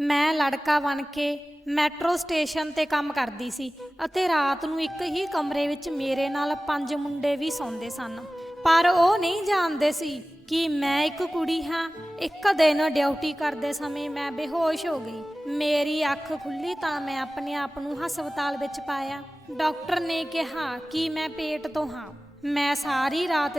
ਮੈਂ ਲੜਕਾ ਬਣ ਕੇ ਮੈਟਰੋ ਸਟੇਸ਼ਨ ਤੇ ਕੰਮ ਕਰਦੀ ਸੀ ਅਤੇ ਰਾਤ ਨੂੰ ਇੱਕ ਹੀ ਕਮਰੇ ਵਿੱਚ ਮੇਰੇ ਨਾਲ ਪੰਜ ਮੁੰਡੇ ਵੀ ਸੌਂਦੇ ਸਨ। ਪਰ ਉਹ ਨਹੀਂ ਜਾਣਦੇ ਸੀ ਕਿ ਮੈਂ ਇੱਕ ਕੁੜੀ ਹਾਂ। ਇੱਕ ਦਿਨ ਡਿਊਟੀ ਕਰਦੇ ਸਮੇਂ ਮੈਂ ਬੇਹੋਸ਼ ਹੋ ਗਈ। ਮੇਰੀ ਅੱਖ ਖੁੱਲੀ ਤਾਂ ਮੈਂ ਆਪਣੇ ਆਪ ਨੂੰ ਹਸਪਤਾਲ ਵਿੱਚ ਪਾਇਆ। ਡਾਕਟਰ ਨੇ ਕਿਹਾ ਕਿ ਮੈਂ ਪੇਟ ਤੋਂ ਹਾਂ। ਮੈਂ ਸਾਰੀ ਰਾਤ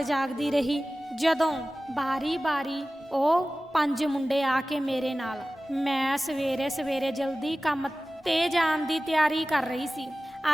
ਜਾਗਦੀ ਰਹੀ। ਜਦੋਂ ਬਾਰੀ-ਬਾਰੀ ਉਹ ਪੰਜ ਮੁੰਡੇ ਆ ਕੇ ਮੇਰੇ ਨਾਲ ਮੈਂ ਸਵੇਰੇ ਸਵੇਰੇ ਜਲਦੀ ਕੰਮ ਤੇ ਜਾਣ ਦੀ ਤਿਆਰੀ ਕਰ ਰਹੀ ਸੀ।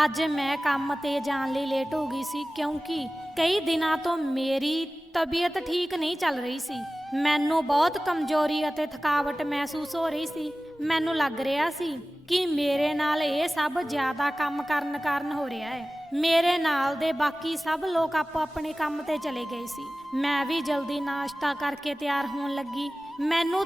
ਅੱਜ ਮੈਂ ਕੰਮ ਤੇ ਜਾਣ ਲਈ ਲੇਟ ਹੋ ਗਈ ਸੀ ਕਿਉਂਕਿ ਕਈ ਦਿਨਾਂ ਤੋਂ ਮੇਰੀ ਤਬੀਅਤ ਠੀਕ ਨਹੀਂ ਚੱਲ ਰਹੀ ਸੀ। ਮੈਨੂੰ ਬਹੁਤ ਕਮਜ਼ੋਰੀ ਅਤੇ ਥਕਾਵਟ ਮਹਿਸੂਸ ਹੋ ਰਹੀ ਸੀ। ਮੈਨੂੰ ਲੱਗ ਰਿਹਾ ਸੀ ਕਿ ਮੇਰੇ ਨਾਲ ਇਹ ਸਭ ਜ਼ਿਆਦਾ ਕੰਮ ਕਰਨ ਕਾਰਨ ਹੋ ਰਿਹਾ ਹੈ। ਮੇਰੇ ਨਾਲ ਦੇ ਬਾਕੀ ਸਭ ਲੋਕ ਆਪੋ ਆਪਣੇ ਕੰਮ ਤੇ ਚਲੇ ਗਏ ਸੀ। ਮੈਂ ਵੀ ਜਲਦੀ ਨਾਸ਼ਤਾ ਕਰਕੇ ਤਿਆਰ ਹੋਣ ਲੱਗੀ। ਮੈਨੂੰ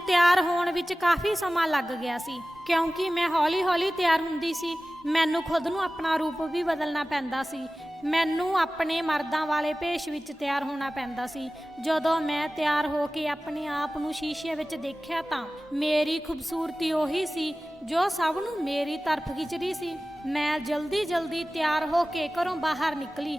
ਤਿਆਰ ਹੋਣ ਵਿੱਚ ਕਾਫੀ ਸਮਾਂ ਲੱਗ ਗਿਆ ਸੀ, ਕਿਉਂਕਿ ਮੈਂ ਹੌਲੀ-ਹੌਲੀ ਤਿਆਰ ਹੁੰਦੀ ਸੀ, ਮੈਨੂੰ ਖੁਦ ਨੂੰ ਆਪਣਾ ਰੂਪ ਵੀ ਬਦਲਣਾ ਪੈਂਦਾ ਸੀ। ਮੈਨੂੰ ਆਪਣੇ ਮਰਦਾਂ ਵਾਲੇ ਭੇਸ਼ ਵਿੱਚ ਤਿਆਰ ਹੋਣਾ ਪੈਂਦਾ ਸੀ। ਜਦੋਂ ਮੈਂ ਤਿਆਰ ਹੋ ਕੇ ਆਪਣੇ ਆਪ ਨੂੰ ਸ਼ੀਸ਼ੇ ਵਿੱਚ ਦੇਖਿਆ ਤਾਂ ਮੇਰੀ ਖੂਬਸੂਰਤੀ ਉਹੀ ਸੀ, ਜੋ ਸਭ ਨੂੰ ਮੇਰੀ ਤਰਫ ਖਿੱਚ ਰਹੀ ਸੀ। ਮੈਂ ਜਲਦੀ ਜਲਦੀ ਤਿਆਰ ਹੋ ਕੇ ਘਰੋਂ ਬਾਹਰ ਨਿਕਲੀ।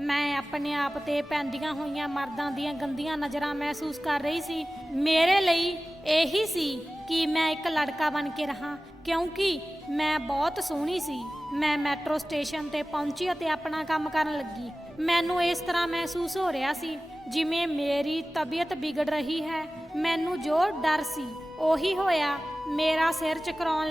ਮੈਂ ਆਪਣੇ ਆਪ ਤੇ ਪੈਂਦੀਆਂ ਹੋਈਆਂ ਮਰਦਾਂ ਦੀਆਂ ਗੰਦੀਆਂ ਨਜ਼ਰਾਂ ਮਹਿਸੂਸ ਕਰ ਰਹੀ ਸੀ। ਮੇਰੇ ਲਈ ਇਹੀ ਸੀ ਕਿ ਮੈਂ ਇੱਕ ਲੜਕਾ ਬਣ ਕੇ ਰਹਾ, ਕਿਉਂਕਿ ਮੈਂ ਬਹੁਤ ਸੋਹਣੀ ਸੀ। ਮੈਂ ਮੈਟਰੋ ਸਟੇਸ਼ਨ ਤੇ ਪਹੁੰਚੀ ਅਤੇ ਆਪਣਾ ਕੰਮ ਕਰਨ ਲੱਗੀ। ਮੈਨੂੰ ਇਸ ਤਰ੍ਹਾਂ ਮਹਿਸੂਸ ਹੋ ਰਿਹਾ ਸੀ, ਜਿਵੇਂ ਮੇਰੀ ਤਬੀਅਤ ਵਿਗੜ ਰਹੀ ਹੈ। ਮੈਨੂੰ ਜੋ ਡਰ ਸੀ, ਉਹੀ ਹੋਇਆ। ਮੇਰਾ ਸਿਰ ਚਕਰਾਉਣ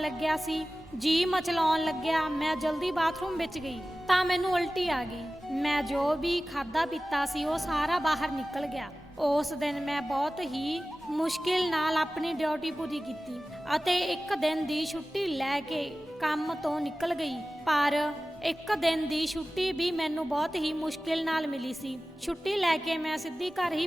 ਲੱਗਿਆ ਸੀ, ਜੀ ਮਚਲਾਉਣ ਲੱਗਿਆ। ਮੈਂ ਜਲਦੀ ਬਾਥਰੂਮ ਵਿੱਚ ਗਈ, ਤਾਂ ਮੈਨੂੰ ਉਲਟੀ ਆ ਗਈ। ਮੈਂ ਜੋ ਵੀ ਖਾਦਾ ਪੀਤਾ ਸੀ, ਉਹ ਸਾਰਾ ਬਾਹਰ ਨਿਕਲ ਗਿਆ। ਉਸ ਦਿਨ ਮੈਂ ਬਹੁਤ ਹੀ ਮੁਸ਼ਕਿਲ ਨਾਲ ਆਪਣੀ ਡਿਊਟੀ ਪੂਰੀ ਕੀਤੀ ਅਤੇ ਇੱਕ ਦਿਨ ਦੀ ਛੁੱਟੀ ਲੈ ਕੇ ਕੰਮ ਤੋਂ ਨਿਕਲ ਗਈ। ਪਰ ਇੱਕ ਦਿਨ ਦੀ ਛੁੱਟੀ ਵੀ ਮੈਨੂੰ ਬਹੁਤ ਹੀ ਮੁਸ਼ਕਿਲ ਨਾਲ ਮਿਲੀ ਸੀ। ਛੁੱਟੀ ਲੈ ਕੇ ਮੈਂ ਸਿੱਧੀ ਘਰ ਹੀ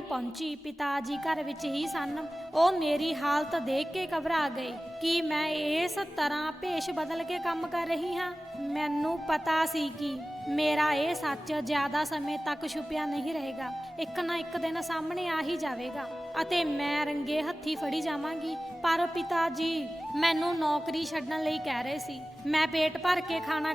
ਪਹੁੰਚੀ, ਪਿਤਾ ਜੀ ਘਰ ਵਿੱਚ ਹੀ ਸਨ। ਉਹ ਮੇਰੀ ਹਾਲਤ ਦੇਖ ਕੇ ਘਬਰਾ ਗਏ ਕਿ ਮੈਂ ਇਸ ਤਰ੍ਹਾਂ ਭੇਸ਼ ਬਦਲ ਕੇ ਕੰਮ ਕਰ ਰਹੀ ਹਾਂ। ਮੈਨੂੰ ਪਤਾ ਸੀ ਕਿ ਮੇਰਾ ਇਹ ਸੱਚ ਜ਼ਿਆਦਾ ਸਮੇਂ ਤੱਕ ਛੁਪਿਆ ਨਹੀਂ ਰਹੇਗਾ। ਇੱਕ ਨਾ ਇੱਕ ਦਿਨ ਸਾਹਮਣੇ ਆ ਹੀ ਜਾਵੇਗਾ। ਅਤੇ ਮੈਂ ਰੰਗੇ ਹੱਥੀ ਫੜੀ ਜਾਵਾਂਗੀ। ਪਰ ਪਿਤਾ ਜੀ, ਮੈਨੂੰ ਨੌਕਰੀ ਛੱਡਣ ਲਈ ਕਹਿ ਰਹੇ ਸੀ। ਮੈਂ ਪੇਟ ਭਰ ਕੇ ਖਾਣਾ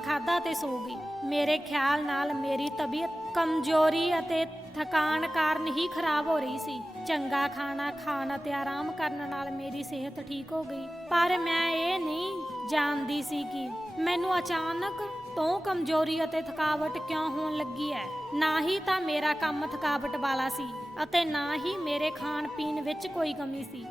ਖਾਦਾ ਤੇ ਸੋ ਗਈ। ਮੇਰੇ ਖਿਆਲ ਨਾਲ ਮੇਰੀ ਤਬੀਅਤ ਕਮਜ਼ੋਰੀ ਅਤੇ ਥਕਾਨ ਕਾਰਨ ਹੀ ਖਰਾਬ ਹੋ ਰਹੀ ਸੀ। ਚੰਗਾ ਖਾਣਾ ਖਾਣ ਅਤੇ ਆਰਾਮ ਕਰਨ ਨਾਲ ਮੇਰੀ ਸਿਹਤ ਠੀਕ ਹੋ ਗਈ। ਪਰ ਮੈਂ ਇਹ ਨਹੀਂ ਜਾਣਦੀ ਸੀ ਕਿ ਮੈਨੂੰ ਅਚਾਨਕ ਤੋਂ ਕਮਜ਼ੋਰੀ ਅਤੇ ਥਕਾਵਟ ਕਿਉਂ ਹੋਣ ਲੱਗੀ ਹੈ। ਨਾ ਹੀ ਤਾਂ ਮੇਰਾ ਕੰਮ ਥਕਾਵਟ ਵਾਲਾ ਸੀ। ਅਤੇ ਨਾ ਹੀ ਮੇਰੇ ਖਾਣ ਪੀਣ ਵਿੱਚ ਕੋਈ ਕਮੀ ਸੀ।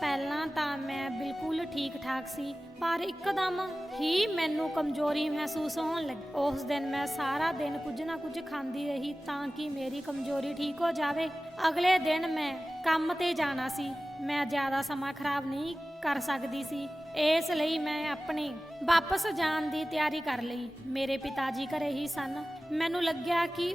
ਪਹਿਲਾਂ ਤਾਂ ਮੈਂ ਬਿਲਕੁਲ ਠੀਕ ਠਾਕ ਸੀ, ਪਰ ਇੱਕਦਮ ਹੀ ਮੈਨੂੰ ਕਮਜ਼ੋਰੀ ਮਹਿਸੂਸ ਹੋਣ ਲੱਗੀ। ਉਸ ਦਿਨ ਮੈਂ ਸਾਰਾ ਦਿਨ ਕੁਝ ਨਾ ਕੁਝ ਖਾਂਦੀ ਰਹੀ ਤਾਂ ਕਿ ਮੇਰੀ ਕਮਜ਼ੋਰੀ ਠੀਕ ਹੋ ਜਾਵੇ। ਅਗਲੇ ਦਿਨ ਮੈਂ ਕੰਮ ਤੇ ਜਾਣਾ ਸੀ। ਮੈਂ ਜ਼ਿਆਦਾ ਸਮਾਂ ਖਰਾਬ ਨਹੀਂ ਕਰ ਸਕਦੀ ਸੀ। ਇਸ ਲਈ ਮੈਂ ਆਪਣੀ ਵਾਪਸ ਜਾਣ ਦੀ ਤਿਆਰੀ ਕਰ ਲਈ। ਮੇਰੇ ਪਿਤਾ ਜੀ ਘਰੇ ਹੀ ਸਨ। ਮੈਨੂੰ ਲੱਗਿਆ ਕਿ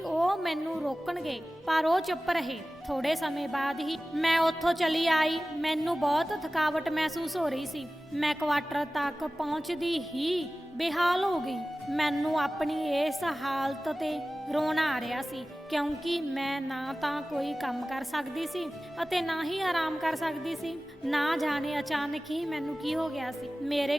ਉਹ ਮੈਨੂੰ ਰੋਕਣਗੇ, ਪਰ ਉਹ ਚੁੱਪ ਰਹੇ। ਥੋੜੇ ਸਮੇਂ ਬਾਅਦ ਹੀ ਮੈਂ ਉੱਥੋਂ ਚਲੀ ਆਈ। ਮੈਨੂੰ ਬਹੁਤ ਥਕਾਵਟ ਮਹਿਸੂਸ ਹੋ ਰਹੀ ਸੀ। ਮੈਂ ਕੁਆਟਰ ਤੱਕ ਪਹੁੰਚਦੀ ਹੀ ਬੇਹਾਲ ਹੋ ਗਈ। ਮੈਨੂੰ ਆਪਣੀ ਇਸ ਹਾਲਤ ਤੇ ਰੋਣਾ ਆ ਰਿਹਾ ਸੀ, ਕਿਉਂਕਿ ਮੈਂ ਨਾ ਤਾਂ ਕੋਈ ਕੰਮ ਕਰ ਸਕਦੀ ਸੀ ਅਤੇ ਨਾ ਹੀ ਆਰਾਮ ਕਰ ਸਕਦੀ ਸੀ। ਨਾ ਜਾਣੇ ਅਚਾਨਕ ਹੀ ਮੈਨੂੰ ਕੀ ਹੋ ਗਿਆ ਸੀ। ਮੇਰੇ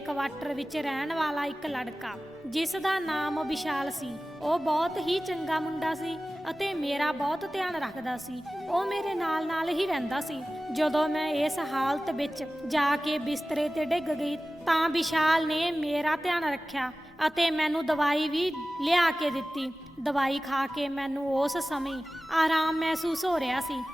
ਕੁਆਟਰ ਵਿੱਚ ਰਹਿਣ ਵਾਲਾ ਇੱਕ ਲੜਕਾ ਜਿਸ ਦਾ ਨਾਮ ਵਿਸ਼ਾਲ ਸੀ, ਉਹ ਬਹੁਤ ਹੀ ਚੰਗਾ ਮੁੰਡਾ ਸੀ ਅਤੇ ਮੇਰਾ ਬਹੁਤ ਧਿਆਨ ਰੱਖਦਾ ਸੀ। ਉਹ ਮੇਰੇ ਨਾਲ ਨਾਲ ਹੀ ਰਹਿੰਦਾ ਸੀ। ਜਦੋਂ ਮੈਂ ਇਸ ਹਾਲਤ ਵਿੱਚ ਜਾ ਕੇ ਬਿਸਤਰੇ ਤੇ ਡਿੱਗ ਗਈ, ਤਾਂ ਵਿਸ਼ਾਲ ਨੇ ਮੇਰਾ ਧਿਆਨ ਰੱਖਿਆ ਅਤੇ ਮੈਨੂੰ ਦਵਾਈ ਵੀ ਲਿਆ ਕੇ ਦਿੱਤੀ। ਦਵਾਈ ਖਾ ਕੇ ਮੈਨੂੰ ਉਸ ਸਮੇਂ ਆਰਾਮ ਮਹਿਸੂਸ ਹੋ ਰਿਹਾ ਸੀ,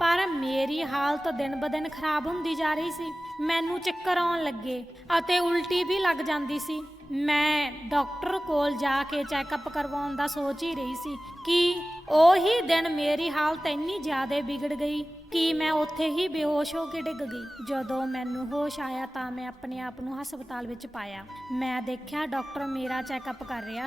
ਪਰ ਮੇਰੀ ਹਾਲਤ ਦਿਨ ਬਦਿਨ ਖਰਾਬ ਹੁੰਦੀ ਜਾ ਰਹੀ ਸੀ। ਮੈਨੂੰ ਚੱਕਰ ਆਉਣ ਲੱਗੇ ਅਤੇ ਉਲਟੀ ਵੀ ਲੱਗ ਜਾਂਦੀ ਸੀ। ਮੈਂ ਡਾਕਟਰ ਕੋਲ ਜਾ ਕੇ ਚੈੱਕਅਪ ਕਰਵਾਉਣ ਦਾ ਸੋਚ ਹੀ ਰਹੀ ਸੀ ਕਿ ਉਹੀ ਦਿਨ ਮੇਰੀ ਹਾਲਤ ਇੰਨੀ ਜ਼ਿਆਦਾ ਵਿਗੜ ਗਈ। ਕਿ ਮੈਂ ਉੱਥੇ ਹੀ ਬੇਹੋਸ਼ ਹੋ ਕੇ ਡਿੱਗ ਗਈ। ਜਦੋਂ ਮੈਨੂੰ ਹੋਸ਼ ਆਇਆ ਤਾਂ ਮੈਂ ਆਪਣੇ ਆਪ ਨੂੰ ਹਸਪਤਾਲ ਵਿੱਚ ਪਾਇਆ। ਮੈਂ ਦੇਖਿਆ ਡਾਕਟਰ ਮੇਰਾ ਚੈੱਕਅਪ ਕਰ ਰਿਹਾ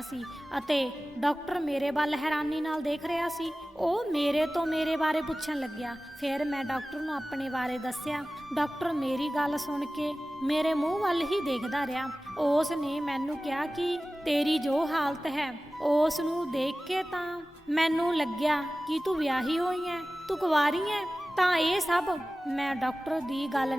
ਸੀ ਅਤੇ ਡਾਕਟਰ ਮੇਰੇ ਵੱਲ ਹੈਰਾਨੀ ਨਾਲ ਦੇਖ ਰਿਹਾ ਸੀ। ਉਹ ਮੇਰੇ ਤੋਂ ਮੇਰੇ ਬਾਰੇ ਪੁੱਛਣ ਲੱਗਿਆ। ਫਿਰ ਮੈਂ ਡਾਕਟਰ ਨੂੰ ਆਪਣੇ ਬਾਰੇ ਦੱਸਿਆ। ਡਾਕਟਰ ਮੇਰੀ ਗੱਲ ਸੁਣ ਕੇ ਮੇਰੇ ਮੂੰਹ ਵੱਲ ਹੀ ਦੇਖਦਾ ਰਿਹਾ। ਉਸ ਨੇ ਮੈਨੂੰ ਕਿਹਾ ਕਿ ਤੇਰੀ ਜੋ ਹਾਲਤ ਹੈ, ਉਸ ਨੂੰ ਦੇਖ ਕੇ ਤਾਂ ਮੈਨੂੰ ਲੱਗਿਆ ਕਿ ਤੂੰ ਵਿਆਹੀ ਹੋਈ ਹੈ, ਤੂੰ ਕੁਵਾਰੀ ਹੈ। ਤਾਂ ਇਹ ਸਭ ਮੈਂ ਡਾਕਟਰ ਦੀ ਗੱਲ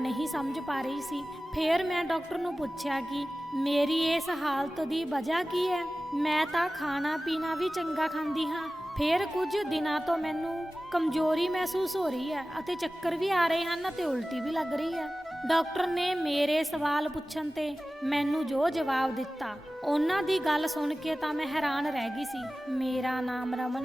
ਨਹੀਂ ਸਮਝ ਪਾ ਰਹੀ ਸੀ। ਫਿਰ ਮੈਂ ਡਾਕਟਰ ਨੂੰ ਪੁੱਛਿਆ ਕਿ ਮੇਰੀ ਇਸ ਹਾਲਤ ਦੀ ਵਜ੍ਹਾ ਕੀ ਹੈ? ਮੈਂ ਤਾਂ ਖਾਣਾ ਪੀਣਾ ਵੀ ਚੰਗਾ ਖਾਂਦੀ ਹਾਂ। ਫਿਰ ਕੁਝ ਦਿਨਾਂ ਤੋਂ ਮੈਨੂੰ ਕਮਜ਼ੋਰੀ ਮਹਿਸੂਸ ਹੋ ਰਹੀ ਹੈ ਅਤੇ ਚੱਕਰ ਵੀ ਆ ਰਹੇ ਹਨ ਅਤੇ ਉਲਟੀ ਵੀ ਲੱਗ ਰਹੀ ਹੈ। ਡਾਕਟਰ ਨੇ ਮੇਰੇ ਸਵਾਲ ਪੁੱਛਣ ਤੇ ਮੈਨੂੰ ਜੋ ਜਵਾਬ ਦਿੱਤਾ ਉਹਨਾਂ ਦੀ ਗੱਲ ਸੁਣ ਕੇ ਤਾਂ ਮੈਂ ਹੈਰਾਨ ਰਹਿ ਗਈ ਸੀ। ਮੇਰਾ ਨਾਮ ਰਮਨ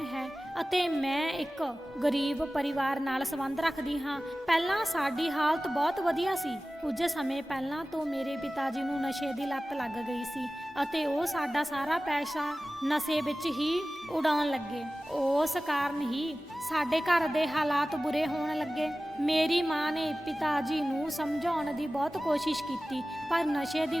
ਹੈ ਅਤੇ ਮੈਂ ਇੱਕ ਗਰੀਬ ਪਰਿਵਾਰ ਨਾਲ ਸੰਬੰਧ ਰੱਖਦੀ ਹਾਂ। ਪਹਿਲਾਂ ਸਾਡੀ ਹਾਲਤ ਬਹੁਤ ਵਧੀਆ ਸੀ। ਕੁਝ ਸਮੇਂ ਪਹਿਲਾਂ ਤੋਂ ਮੇਰੇ ਪਿਤਾ ਜੀ ਨੂੰ ਨਸ਼ੇ ਦੀ ਲੱਤ ਲੱਗ ਗਈ ਸੀ ਅਤੇ ਉਹ ਸਾਡਾ ਸਾਰਾ ਪੈਸਾ ਨਸ਼ੇ ਵਿੱਚ ਹੀ ਉਡਾਉਣ ਲੱਗੇ। ਉਸ ਕਾਰਨ ਹੀ ਸਾਡੇ ਘਰ ਦੇ ਹਾਲਾਤ ਬੁਰੇ ਹੋਣ ਲੱਗੇ। ਮੇਰੀ ਮਾਂ ਨੇ ਪਿਤਾ ਜੀ ਨੂੰ ਸਮਝਾਉਣ ਦੀ ਬਹੁਤ ਕੋਸ਼ਿਸ਼ ਕੀਤੀ, ਪਰ ਨਸ਼ੇ ਦੀ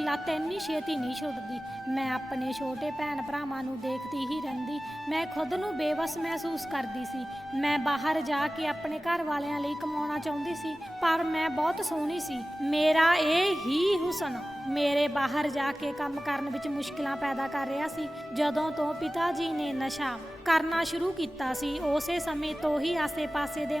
ਲੱਤ ਇੰਨੀ ਛੇਤੀ ਨਹੀਂ ਛੁੱਟਦੀ। ਮੈਂ ਆਪਣੇ ਛੋਟੇ ਭੈਣ ਭਰਾਵਾਂ ਨੂੰ ਦੇਖਦੀ ਹੀ ਰਹਿੰਦੀ। ਮੈਂ ਖੁਦ ਨੂੰ ਬੇਵਸ ਮਹਿਸੂਸ ਕਰਦੀ ਸੀ। ਮੈਂ ਬਾਹਰ ਜਾ ਕੇ ਆਪਣੇ ਘਰ ਵਾਲਿਆਂ ਲਈ ਕਮਾਉਣਾ ਚਾਹੁੰਦੀ ਸੀ, ਪਰ ਮੈਂ ਬਹੁਤ ਸੋਹਣੀ ਸੀ। ਮੇਰਾ ਇਹ ਹੀ ਹੁਸਨ ਮੇਰੇ ਬਾਹਰ ਜਾ ਕੇ ਕੰਮ ਕਰਨ ਵਿੱਚ ਮੁਸ਼ਕਲਾਂ ਪੈਦਾ ਕਰ ਰਿਹਾ ਸੀ। ਜਦੋਂ ਤੋਂ ਪਿਤਾ ਜੀ ਨੇ ਨਸ਼ਾ ਕਰਨਾ ਸ਼ੁਰੂ ਕੀਤਾ ਸੀ, ਉਸੇ ਸਮੇਂ ਤੋਂ ਹੀ ਆਸੇ-ਪਾਸੇ ਦੇ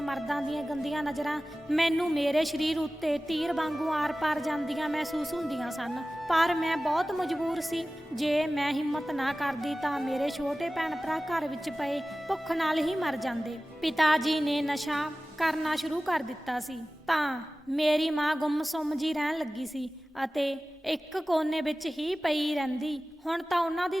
ਮਰਦਾਂ ਦੀਆਂ ਗੰਦੀਆਂ ਨਜ਼ਰਾਂ ਮੈਨੂੰ ਮੇਰੇ ਸਰੀਰ ਉੱਤੇ ਤੀਰ ਵਾਂਗੂ ਆਰ-ਪਾਰ ਜਾਂਦੀਆਂ ਮਹਿਸੂਸ ਹੁੰਦੀਆਂ ਸਨ। ਪਰ ਮੈਂ ਬਹੁਤ ਮਜਬੂਰ ਸੀ। ਜੇ ਮੈਂ ਹਿੰਮਤ ਨਾ ਕਰਦੀ ਤਾਂ ਮੇਰੇ ਛੋਟੇ ਭੈਣ ਭਰਾ ਘਰ ਵਿੱਚ ਪਏ ਭੁੱਖ ਨਾਲ ਹੀ ਮਰ ਜਾਂਦੇ। ਪਿਤਾ ਜੀ ਨੇ ਨਸ਼ਾ ਕਰਨਾ ਸ਼ੁਰੂ ਕਰ ਦਿੱਤਾ ਸੀ। ਤਾਂ ਮੇਰੀ ਮਾਂ ਗੁੰਮਸੁੰਮ ਜੀ ਰਹਿਣ ਲੱਗੀ ਸੀ ਅਤੇ ਇੱਕ ਕੋਨੇ ਵਿੱਚ ਹੀ ਪਈ ਰਹਿੰਦੀ। ਹੁਣ ਤਾਂ ਉਹਨਾਂ ਦੀ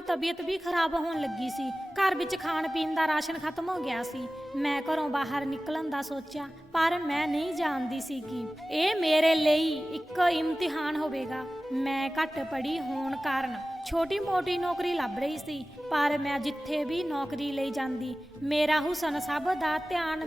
ਤਬੀਅਤ ਵੀ ਖਰਾਬ ਹੋਣ ਲੱਗੀ ਸੀ। ਘਰ ਵਿੱਚ ਖਾਣ ਪੀਣ ਦਾ ਰਾਸ਼ਨ ਖਤਮ ਹੋ ਗਿਆ ਸੀ। ਮੈਂ ਘਰੋਂ ਬਾਹਰ ਨਿਕਲਣ ਦਾ ਸੋਚਿਆ, ਪਰ ਮੈਂ ਨਹੀਂ ਜਾਣਦੀ ਸੀ ਕਿ ਇਹ ਮੇਰੇ ਲਈ ਇੱਕ ਇਮਤਿਹਾਨ ਹੋਵੇਗਾ। ਮੈਂ ਘੱਟ ਪੜ੍ਹੀ ਹੋਣ ਕਾਰਨ ਛੋਟੀ ਮੋਟੀ ਨੌਕਰੀ ਲੱਭ ਰਹੀ ਸੀ, ਪਰ ਮੈਂ ਜਿੱਥੇ ਵੀ ਨੌਕਰੀ ਲਈ ਜਾਂਦੀ, ਮੇਰਾ ਹੁਸਨ ਸਭ ਦਾ ਧਿਆਨ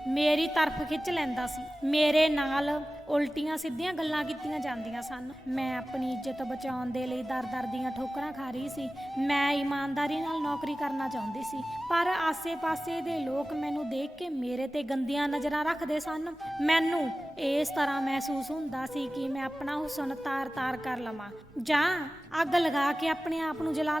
ਮੇਰੀ ਤਰਫ ਖਿੱਚ ਲੈਂਦਾ ਸੀ। ਮੇਰੇ ਨਾਲ ਉਲਟੀਆਂ ਸਿੱਧੀਆਂ ਗੱਲਾਂ ਕੀਤੀਆਂ ਜਾਂਦੀਆਂ ਸਨ। ਮੈਂ ਆਪਣੀ ਇੱਜ਼ਤ ਬਚਾਉਣ ਦੇ ਲਈ ਦਰ-ਦਰ ਦੀਆਂ ਠੋਕਰਾਂ ਖਾ ਰਹੀ ਸੀ। ਮੈਂ ਇਮਾਨਦਾਰੀ ਨਾਲ ਨੌਕਰੀ ਕਰਨਾ ਚਾਹੁੰਦੀ ਸੀ। ਪਰ ਆਸੇ-ਪਾਸੇ ਦੇ ਲੋਕ ਮੈਨੂੰ ਦੇਖ ਕੇ ਮੇਰੇ ਤੇ ਗੰਦੀਆਂ ਨਜ਼ਰਾਂ ਰੱਖਦੇ ਸਨ। ਮੈਨੂੰ ਇਸ ਤਰ੍ਹਾਂ ਮਹਿਸੂਸ ਹੁੰਦਾ ਸੀ ਕਿ ਮੈਂ ਆਪਣਾ ਹੁਸਨ ਤਾਰ-ਤਾਰ ਕਰ ਲਵਾਂ ਜਾਂ ਅੱਗ ਲਗਾ ਕੇ ਆਪਣੇ ਆਪ ਨੂੰ ਜਲਾ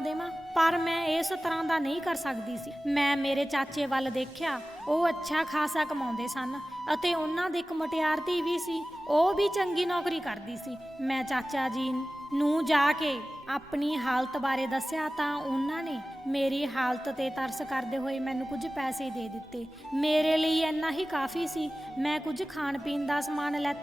ਦੇਵਾਂ। ਪਰ ਮੈਂ ਇਸ ਤਰ੍ਹਾਂ ਦਾ ਨਹੀਂ ਕਰ ਸਕਦੀ ਸੀ। ਮੈਂ ਮੇਰੇ ਚਾਚੇ ਵੱਲ ਦੇਖਿਆ ਉਹ ਅੱਛਾ ਖਾਸਾ ਕਮਾਉਂਦੇ ਸਨ ਅਤੇ ਉਹਨਾਂ ਦੇ ਇੱਕ ਮਟਿਆਰ ਧੀ ਵੀ ਸੀ, ਉਹ ਵੀ ਚੰਗੀ ਨੌਕਰੀ ਕਰਦੀ ਸੀ। ਮੈਂ ਚਾਚਾ ਜੀ ਨੂੰ ਜਾ ਕੇ ਆਪਣੀ ਹਾਲਤ ਬਾਰੇ ਦੱਸਿਆ ਤਾਂ ਉਹਨਾਂ ਨੇ ਮੇਰੀ ਹਾਲਤ ਤੇ ਤਰਸ ਕਰਦੇ ਹੋਏ ਮੈਨੂੰ ਕੁਝ ਪੈਸੇ ਦੇ ਦਿੱਤੇ। ਮੇਰੇ ਲਈ ਇੰਨਾ ਹੀ ਕਾਫੀ ਸੀ। ਮੈਂ ਕੁਝ ਖਾਣ ਪੀਣ ਦਾ ਸਮਾਨ ਲੈ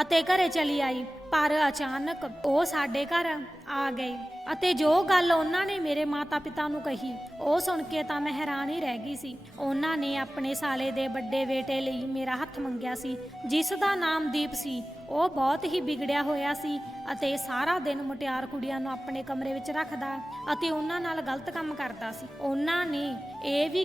ਅਤੇ ਘਰੇ ਚਲੀ ਆਈ, ਪਰ ਅਚਾਨਕ ਉਹ ਸਾਡੇ ਘਰ ਆ ਗਏ। ਅਤੇ ਜੋ ਗੱਲ ਉਹਨਾਂ ਨੇ ਮੇਰੇ ਮਾਤਾ-ਪਿਤਾ ਨੂੰ ਕਹੀ, ਉਹ ਸੁਣ ਕੇ ਤਾਂ ਮੈਂ ਹੈਰਾਨ ਹੀ ਰਹਿ ਗਈ ਸੀ। ਉਹਨਾਂ ਨੇ ਆਪਣੇ ਸਾਲੇ ਦੇ ਵੱਡੇ ਬੇਟੇ ਲਈ ਮੇਰਾ ਹੱਥ ਮੰਗਿਆ ਸੀ, ਜਿਸ ਦਾ ਨਾਮ ਦੀਪ ਸੀ। ਉਹ ਬਹੁਤ ਹੀ ਵਿਗੜਿਆ ਹੋਇਆ ਸੀ ਅਤੇ ਸਾਰਾ ਦਿਨ ਮੁਟਿਆਰ ਕੁੜੀਆਂ ਨੂੰ ਆਪਣੇ ਕਮਰੇ ਵਿੱਚ ਰੱਖਦਾ ਅਤੇ ਉਹਨਾਂ ਨਾਲ ਗਲਤ ਕੰਮ ਕਰਦਾ ਸੀ। ਉਹਨਾਂ ਨੇ ਇਹ ਵੀ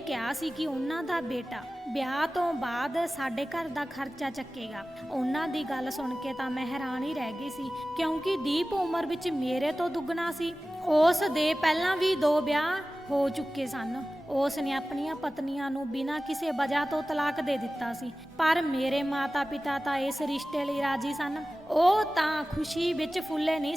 ਕਿਹਾ ਸੀ ਕਿ ਉਹਨਾਂ ਦਾ ਬੇਟਾ ਵਿਆਹ ਤੋਂ ਬਾਅਦ ਸਾਡੇ ਘਰ ਦਾ ਖਰਚਾ ਚੱਕੇਗਾ। ਉਹਨਾਂ ਦੀ ਗੱਲ ਸੁਣ ਕੇ ਤਾਂ ਮੈਂ ਹੈਰਾਨ ਹੀ ਰਹਿ ਗਈ ਸੀ, ਕਿਉਂਕਿ ਦੀਪ ਉਮਰ ਵਿੱਚ ਮੇਰੇ ਤੋਂ ਦੁੱਗਣਾ ਸੀ। ਉਸ ਦੇ ਪਹਿਲਾਂ ਵੀ ਦੋ ਵਿਆਹ ਹੋ ਚੁੱਕੇ ਸਨ। ਉਸ ਨੇ ਆਪਣੀਆਂ ਪਤਨੀਆਂ ਨੂੰ ਬਿਨਾਂ ਕਿਸੇ ਵਜ੍ਹਾ ਤੋਂ ਤਲਾਕ ਦੇ ਦਿੱਤਾ ਸੀ। ਪਰ ਮੇਰੇ ਮਾਤਾ-ਪਿਤਾ ਤਾਂ ਇਸ ਰਿਸ਼ਤੇ ਲਈ ਰਾਜੀ ਸਨ। ਉਹ ਤਾਂ ਖੁਸ਼ੀ ਵਿੱਚ ਫੁੱਲੇ ਨਹੀਂ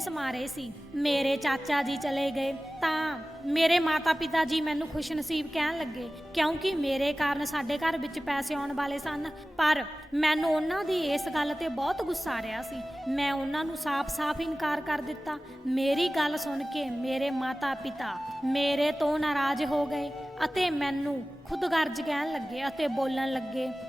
ਸਮਾ ਰਹੇ ਸੀ। ਮੇਰੇ ਚਾਚਾ ਜੀ ਚਲੇ ਗਏ ਤਾਂ ਮੇਰੇ ਮਾਤਾ-ਪਿਤਾ ਜੀ ਮੈਨੂੰ ਖੁਸ਼ਨਸੀਬ ਕਹਿਣ ਲੱਗੇ, ਕਿਉਂਕਿ ਮੇਰੇ ਕਾਰਨ ਸਾਡੇ ਘਰ ਵਿੱਚ ਪੈਸੇ ਆਉਣ ਵਾਲੇ ਸਨ, ਪਰ ਮੈਨੂੰ ਉਹਨਾਂ ਦੀ ਇਸ ਗੱਲ ਤੇ ਬਹੁਤ ਗੁੱਸਾ ਆ ਰਿਹਾ ਸੀ। ਮੈਂ ਉਹਨਾਂ ਨੂੰ ਸਾਫ਼-ਸਾਫ਼ ਇਨਕਾਰ ਕਰ ਦਿੱਤਾ। ਮੇਰੀ ਗੱਲ ਸੁਣ ਕੇ ਮੇਰੇ ਮਾਤਾ-ਪਿਤਾ ਮੇਰੇ ਤੋਂ ਨਾਰਾਜ਼ ਹੋ ਗਏ ਅਤੇ ਮੈਨੂੰ ਖੁਦਗਰਜ ਕਹਿਣ ਲੱਗੇ ਅਤੇ ਬੋਲਣ ਲੱਗੇ,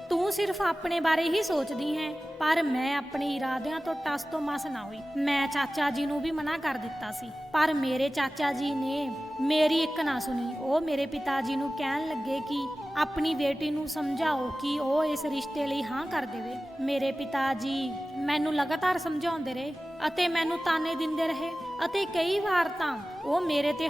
ਤੂੰ ਸਿਰਫ ਆਪਣੇ ਬਾਰੇ ਹੀ ਸੋਚਦੀ ਹੈ, ਪਰ ਮੈਂ ਆਪਣੇ ਇਰਾਦਿਆਂ ਤੋਂ ਟਸ ਤੋਂ ਮਸ ਨਾ ਹੋਈ। ਮੈਂ ਚਾਚਾ ਜੀ ਨੂੰ ਵੀ ਮਨਾ ਕਰ ਦਿੱਤਾ ਸੀ, ਪਰ ਮੇਰੇ ਚਾਚਾ ਜੀ ਨੇ ਮੇਰੀ ਇੱਕ ਨਾ ਸੁਣੀ। ਉਹ ਮੇਰੇ ਪਿਤਾ ਜੀ ਨੂੰ ਕਹਿਣ ਲੱਗੇ ਕਿ ਆਪਣੀ ਬੇਟੀ ਨੂੰ ਸਮਝਾਓ ਕਿ ਉਹ ਇਸ ਰਿਸ਼ਤੇ ਲਈ ਹਾਂ ਕਰ ਦੇਵੇ। ਮੇਰੇ ਪਿਤਾ ਜੀ ਮੈਨੂੰ ਲਗਾਤਾਰ ਸਮਝਾਉਂਦੇ ਰਹੇ ਅਤੇ ਮੈਨੂੰ ਤਾਨੇ ਦਿੰਦੇ ਰਹੇ ਅਤੇ ਕਈ ਵਾਰ ਤਾਂ ਉਹ ਮੇਰੇ ਤੇ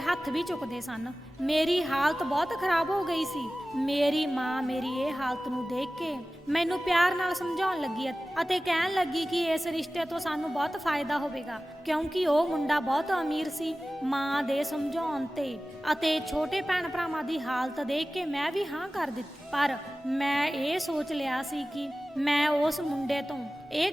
ਹੱਥ ਵੀ ਚੁੱਕਦੇ ਸਨ। ਮੇਰੀ ਹਾਲਤ ਬਹੁਤ ਖਰਾਬ ਹੋ ਗਈ ਸੀ। ਮੇਰੀ ਮਾਂ ਮੇਰੀ ਇਹ ਹਾਲਤ ਨੂੰ ਦੇਖ ਕੇ ਮੈਨੂੰ ਪਿਆਰ ਨਾਲ ਸਮਝਾਉਣ ਲੱਗੀ ਅਤੇ ਕਹਿਣ ਲੱਗੀ ਕਿ ਇਸ ਰਿਸ਼ਤੇ ਤੋਂ ਸਾਨੂੰ ਬਹੁਤ ਫਾਇਦਾ ਹੋਵੇਗਾ, ਕਿਉਂਕਿ ਉਹ ਮੁੰਡਾ ਬਹੁਤ ਅਮੀਰ ਸੀ। ਮਾਂ ਦੇ ਸਮਝਾਉਣ ਤੇ ਅਤੇ ਛੋਟੇ ਭੈਣ ਭਰਾਵਾਂ ਦੀ ਹਾਲਤ ਦੇਖ ਕੇ ਮੈਂ ਵੀ ਹਾਂ ਕਰ ਦਿੱਤੀ। ਪਰ ਮੈਂ ਇਹ ਸੋਚ ਲਿਆ ਸੀ ਕਿ ਮੈਂ ਉਸ ਮੁੰਡੇ ਤੋਂ ਇਹ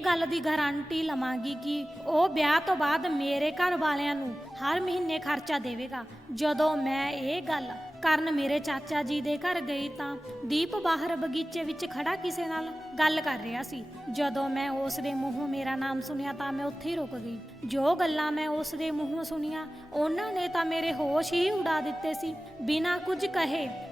ਗੱਲ ਦੀ ਗਾਰੰਟੀ ਲਵਾਂਗੀ ਕਿ ਉਹ ਵਿਆਹ ਤੋਂ ਬਾਅਦ ਮੇਰੇ ਘਰ ਵਾਲਿਆਂ ਨੂੰ ਹਰ ਮਹੀਨੇ ਖਰਚਾ ਦੇਵੇਗਾ। ਜਦੋਂ ਮੈਂ ਇਹ ਗੱਲ ਕਰਨ ਮੇਰੇ ਚਾਚਾ ਜੀ ਦੇ ਘਰ ਗਈ ਤਾਂ ਦੀਪ ਬਾਹਰ ਬਗੀਚੇ ਵਿੱਚ ਖੜਾ ਕਿਸੇ ਨਾਲ। ਗੱਲ ਕਰ ਰਿਹਾ ਸੀ। ਜਦੋਂ ਮੈਂ ਉਸ ਦੇ ਮੂੰਹੋਂ ਮੇਰਾ ਨਾਮ ਸੁਣਿਆ ਤਾਂ ਮੈਂ ਉੱਥੇ ਹੀ ਰੁਕ ਗਈ। ਜੋ ਗੱਲਾਂ ਮੈਂ ਉਸ ਦੇ ਮੂੰਹੋਂ ਸੁਣੀਆਂ, ਉਹਨਾਂ ਨੇ ਤਾਂ ਮੇਰੇ ਹੋਸ਼ ਹੀ ਉਡਾ ਦਿੱਤੇ ਸੀ। ਬਿਨਾਂ ਕੁਝ ਕਹੇ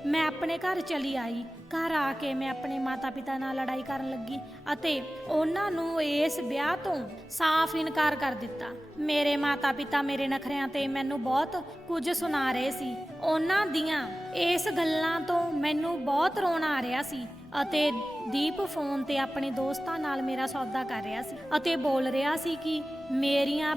ਮੈਂ ਆਪਣੇ ਘਰ ਚਲੀ ਆਈ। ਘਰ ਆ ਕੇ ਮੈਂ ਆਪਣੇ ਮਾਤਾ-ਪਿਤਾ ਨਾਲ ਲੜਾਈ ਕਰਨ ਲੱਗੀ ਅਤੇ ਉਹਨਾਂ ਨੂੰ ਇਸ ਵਿਆਹ ਤੋਂ ਸਾਫ਼ ਇਨਕਾਰ ਕਰ ਦਿੱਤਾ। ਮੇਰੇ ਮਾਤਾ-ਪਿਤਾ ਮੇਰੇ ਨਖਰਿਆਂ ਤੇ ਮੈਨੂੰ ਬਹੁਤ ਕੁਝ ਸੁਣਾ ਰਹੇ ਸੀ। ਉਹਨਾਂ ਦੀਆਂ ਇਸ ਗੱਲਾਂ ਤੋਂ ਮੈਨੂੰ ਬਹੁਤ ਰੋਣਾ ਆ ਰਿਹਾ ਸੀ। ਅਤੇ ਦੀਪ ਫੋਨ ਤੇ ਆਪਣੇ ਦੋਸਤਾਂ ਨਾਲ ਮੇਰਾ ਸੌਦਾ ਕਰ ਰਿਹਾ ਸੀ ਅਤੇ ਬੋਲ ਰਿਹਾ ਸੀ ਕਿ ਮੇਰੀਆਂ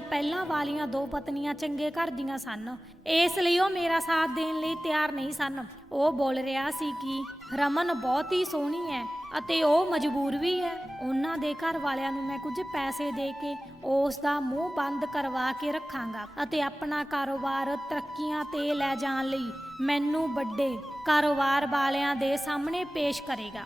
ਪਹਿਲਾਂ ਵਾਲੀਆਂ ਦੋ ਪਤਨੀਆਂ ਚੰਗੇ ਘਰ ਦੀਆਂ ਸਨ। ਇਸ ਲਈ ਉਹ ਮੇਰਾ ਸਾਥ ਦੇਣ ਲਈ ਤਿਆਰ ਨਹੀਂ ਸਨ। ਉਹ ਬੋਲ ਰਿਹਾ ਸੀ ਕਿ ਰਮਨ ਬਹੁਤ ਹੀ ਸੋਹਣੀ ਹੈ ਅਤੇ ਉਹ ਮਜਬੂਰ ਵੀ ਹੈ। ਉਹਨਾਂ ਦੇ ਘਰ ਵਾਲਿਆਂ ਨੂੰ ਮੈਂ ਕੁਝ ਪੈਸੇ ਦੇ ਕੇ ਉਸ ਦਾ ਮੂੰਹ ਬੰਦ ਕਰਵਾ ਕੇ ਰੱਖਾਂਗਾ ਅਤੇ ਆਪਣਾ ਕਾਰੋਬਾਰ ਤਰੱਕੀਆਂ ਤੇ ਲੈ ਜਾਣ ਲਈ ਮੈਨੂੰ ਵੱਡੇ ਕਾਰੋਬਾਰ ਵਾਲਿਆਂ ਦੇ ਸਾਹਮਣੇ ਪੇਸ਼ ਕਰੇਗਾ।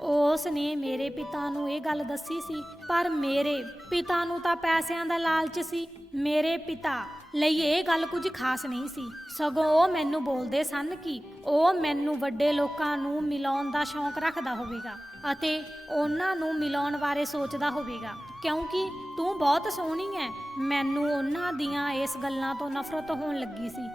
ਉਸ ਨੇ ਮੇਰੇ ਪਿਤਾ ਨੂੰ ਇਹ ਗੱਲ ਦੱਸੀ ਸੀ, ਪਰ ਮੇਰੇ ਪਿਤਾ ਨੂੰ ਤਾਂ ਪੈਸਿਆਂ ਦਾ ਲਾਲਚ ਸੀ। ਮੇਰੇ ਪਿਤਾ ਲਈ ਇਹ ਗੱਲ ਕੁਝ ਖਾਸ ਨਹੀਂ ਸੀ। ਸਗੋਂ ਉਹ ਮੈਨੂੰ ਬੋਲਦੇ ਸਨ ਕਿ ਉਹ ਮੈਨੂੰ ਵੱਡੇ ਲੋਕਾਂ ਨੂੰ ਮਿਲਾਉਣ ਦਾ ਸ਼ੌਂਕ ਰੱਖਦਾ ਹੋਵੇਗਾ ਅਤੇ ਉਹਨਾਂ ਨੂੰ ਮਿਲਾਉਣ ਬਾਰੇ ਸੋਚਦਾ ਹੋਵੇਗਾ। ਕਿਉਂਕਿ ਤੂੰ ਬਹੁਤ ਸੋਹਣੀ ਹੈ ਮੈਨੂੰ ਉਹਨਾਂ ਦੀਆਂ ਇਸ ਗੱਲਾਂ ਤੋਂ ਨਫ਼ਰਤ ਹੋਣ ਲੱਗੀ ਸੀ।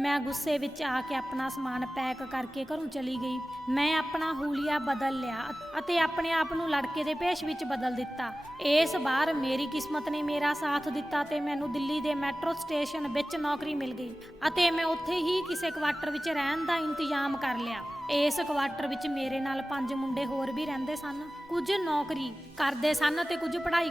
ਮੈਂ ਗੁੱਸੇ ਵਿੱਚ ਆ ਕੇ ਆਪਣਾ ਸਮਾਨ ਪੈਕ ਕਰਕੇ ਘਰੋਂ ਚਲੀ ਗਈ। ਮੈਂ ਆਪਣਾ ਹੂਲੀਆ ਬਦਲ ਲਿਆ ਅਤੇ ਆਪਣੇ ਆਪ ਨੂੰ ਲੜਕੇ ਦੇ ਭੇਸ਼ ਵਿੱਚ ਬਦਲ ਦਿੱਤਾ। ਇਸ ਵਾਰ ਮੇਰੀ ਕਿਸਮਤ ਨੇ ਮੇਰਾ ਸਾਥ ਦਿੱਤਾ ਤੇ ਮੈਨੂੰ ਦਿੱਲੀ ਦੇ ਮੈਟਰੋ ਸਟੇਸ਼ਨ ਵਿੱਚ ਨੌਕਰੀ ਮਿਲ ਗਈ ਅਤੇ ਮੈਂ ਉੱਥੇ ਹੀ ਕਿਸੇ ਕੁਆਟਰ ਵਿੱਚ ਰਹਿਣ ਦਾ ਇੰਤਜ਼ਾਮ ਕਰ ਲਿਆ। ਇਸ ਕੁਆਟਰ ਵਿੱਚ ਮੇਰੇ ਨਾਲ ਪੰਜ ਮੁੰਡੇ ਹੋਰ ਵੀ ਰਹਿੰਦੇ ਸਨ। ਕੁਝ ਨੌਕਰੀ ਕਰਦੇ ਸਨ ਤੇ ਕੁਝ ਪੜ੍ਹਾਈ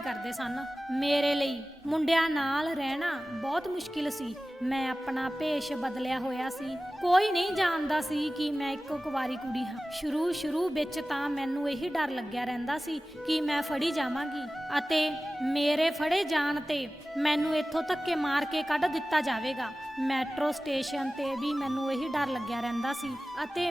ਕਰਦੇ ਸਨ। ਮੇਰੇ ਲਈ ਮੁੰਡਿਆਂ ਨਾਲ ਰਹਿਣਾ ਬਹੁਤ ਮੁਸ਼ਕਿਲ ਸੀ। ਮੈਂ ਆਪਣਾ ਭੇਸ਼ ਬਦਲਿਆ ਹੋਇਆ ਸੀ। ਕੋਈ ਨਹੀਂ ਜਾਣਦਾ ਸੀ ਕਿ ਮੈਂ ਇੱਕ ਕੁਵਾਰੀ ਕੁੜੀ ਹਾਂ। ਸ਼ੁਰੂ ਸ਼ੁਰੂ ਵਿੱਚ ਤਾਂ ਮੈਨੂੰ ਇਹੀ ਡਰ ਲੱਗਿਆ ਰਹਿੰਦਾ ਸੀ ਕਿ ਮੈਂ ਫੜੀ ਜਾਵਾਂਗੀ ਅਤੇ ਮੇਰੇ ਫੜੇ ਜਾਣ ਤੇ ਮੈਨੂੰ ਇੱਥੋਂ ਧੱਕੇ ਮਾਰ ਕੇ ਕੱਢ ਦਿੱਤਾ ਜਾਵੇਗਾ। ਮੈਟਰੋ ਸਟੇਸ਼ਨ ਤੇ ਵੀ ਮੈਨੂੰ ਇਹੀ ਡਰ ਲੱਗਿਆ ਰਹਿੰਦਾ ਸੀ ਅਤੇ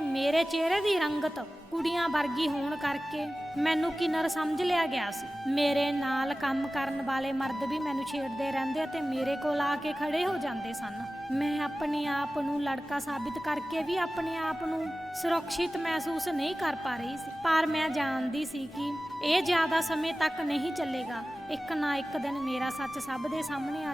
ਮੇਰੇ ਚਿਹਰੇ ਦੀ ਰੰਗਤ ਕੁੜੀਆਂ ਵਰਗੀ ਹੋਣ ਕਰਕੇ ਮੈਨੂੰ ਕਿਨਰ ਸਮਝ ਲਿਆ ਗਿਆ ਸੀ। ਮੇਰੇ ਨਾਲ ਕੰਮ ਕਰਨ ਵਾਲੇ ਮਰਦ ਵੀ ਮੈਨੂੰ ਛੇੜਦੇ ਰਹਿੰਦੇ ਅਤੇ ਮੇਰੇ ਕੋਲ ਆ ਕੇ ਖੜੇ ਹੋ ਜਾਂਦੇ ਸਨ। ਮੈਂ ਆਪਣੇ ਆਪ ਨੂੰ ਲੜਕਾ ਸਾਬਿਤ ਕਰਕੇ ਵੀ ਆਪਣੇ ਆਪ ਨੂੰ ਸੁਰੱਖਿਅਤ ਮਹਿਸੂਸ ਨਹੀਂ ਕਰ ਪਾ ਰਹੀ ਸੀ। ਪਰ ਮੈਂ ਜਾਣਦੀ ਸੀ ਕਿ ਇਹ ਜ਼ਿਆਦਾ ਸਮੇਂ ਤੱਕ ਨਹੀਂ ਚੱਲੇਗਾ। ਇੱਕ ਨਾ ਇੱਕ ਦਿਨ ਮੇਰਾ ਸੱਚ ਸਭ ਦੇ ਸਾਹਮਣੇ ਆ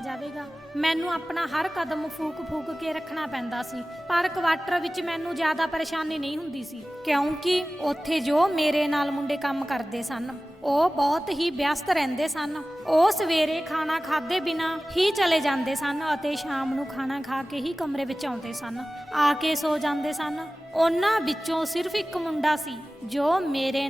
ਜਾਵੇਗਾ। ਮੈਨੂੰ ਆਪਣਾ ਹਰ ਕਦਮ ਫੂਕ-ਫੂਕ ਕੇ ਰੱਖਣਾ ਪੈਂਦਾ ਸੀ, ਪਰ ਕੁਆਟਰ ਵਿੱਚ ਮੈਨੂੰ ਜ਼ਿਆਦਾ ਪਰੇਸ਼ਾਨੀ ਨਹੀਂ ਹੁੰਦੀ ਸੀ, ਕਿਉਂਕਿ ਉੱਥੇ ਜੋ ਮੇਰੇ ਨਾਲ ਮੁੰਡੇ ਕੰਮ ਕਰਦੇ ਸਨ, ਉਹ ਬਹੁਤ ਹੀ ਵਿਅਸਤ ਰਹਿੰਦੇ ਸਨ। ਉਹ ਸਵੇਰੇ ਖਾਣਾ ਖਾਦੇ ਬਿਨਾ ਹੀ ਚਲੇ ਜਾਂਦੇ ਸਨ ਅਤੇ ਸ਼ਾਮ ਨੂੰ ਖਾਣਾ ਖਾ ਕੇ ਹੀ ਕਮਰੇ ਵਿੱਚ ਆਉਂਦੇ ਸਨ। ਆ ਕੇ ਸੋ ਜਾਂਦੇ ਸਨ। ਉਹਨਾਂ ਵਿੱਚੋਂ ਸਿਰਫ ਇੱਕ ਮੁੰਡਾ ਸੀ, ਜੋ ਮੇਰੇ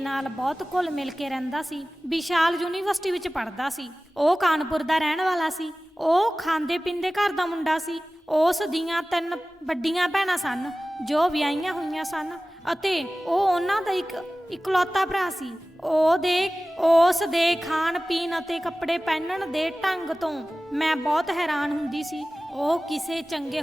ਨਾਲ ਬਹੁਤ ਘੁਲ ਮਿਲ ਕੇ ਰਹਿੰਦਾ ਸੀ, ਵਿਸ਼ਾਲ ਯੂਨੀਵਰਸਿਟੀ ਵਿੱਚ ਪੜ੍ਹਦਾ ਸੀ। ਉਹ ਕਾਨਪੁਰ ਦਾ ਰਹਿਣ ਵਾਲਾ ਸੀ। ਉਹ ਖਾਂਦੇ ਪੀਂਦੇ ਘਰ ਦਾ ਮੁੰਡਾ ਸੀ। ਉਸ ਦੀਆਂ ਤਿੰਨ ਵੱਡੀਆਂ ਭੈਣਾਂ ਸਨ, ਜੋ ਵਿਆਹੀਆਂ ਹੋਈਆਂ ਸਨ ਅਤੇ ਉਹ ਉਹਨਾਂ ਦਾ ਇੱਕ ਇਕਲੌਤਾ ਭਰਾ ਸੀ। ਉਹਦੇ, ਉਸ ਦੇ ਖਾਣ ਪੀਣ ਅਤੇ ਕੱਪੜੇ ਪਹਿਨਣ ਦੇ ਢੰਗ ਤੋਂ ਮੈਂ ਬਹੁਤ ਹੈਰਾਨ ਹੁੰਦੀ ਸੀ ਉਹ ਕਿਸੇ ਚੰਗੇ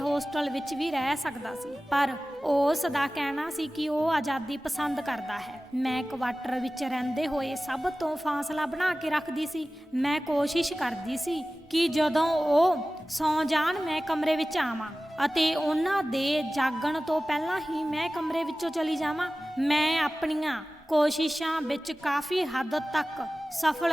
ਹੋਸਟਲ ਵਿੱਚ ਵੀ ਰਹਿ ਸਕਦਾ ਸੀ, ਪਰ ਉਸ ਦਾ ਕਹਿਣਾ ਸੀ ਕਿ ਉਹ ਆਜ਼ਾਦੀ ਪਸੰਦ ਕਰਦਾ ਹੈ। ਮੈਂ ਕੁਆਟਰ ਵਿੱਚ ਰਹਿੰਦੇ ਹੋਏ ਸਭ ਤੋਂ ਫਾਸਲਾ ਬਣਾ ਕੇ ਰੱਖਦੀ ਸੀ। ਮੈਂ ਕੋਸ਼ਿਸ਼ ਕਰਦੀ ਸੀ ਕਿ ਜਦੋਂ ਉਹ ਸੌ ਜਾਣ ਮੈਂ ਕਮਰੇ ਵਿੱਚ ਆਵਾਂ ਅਤੇ ਉਹਨਾਂ ਦੇ ਜਾਗਣ ਤੋਂ ਪਹਿਲਾਂ ਹੀ ਮੈਂ ਕਮਰੇ ਵਿੱਚੋਂ ਚਲੀ ਜਾਵਾਂ। ਮੈਂ ਆਪਣੀਆਂ ਕੋਸ਼ਿਸ਼ਾਂ ਵਿੱਚ ਕਾਫੀ ਹੱਦ ਤੱਕ ਸਫਲ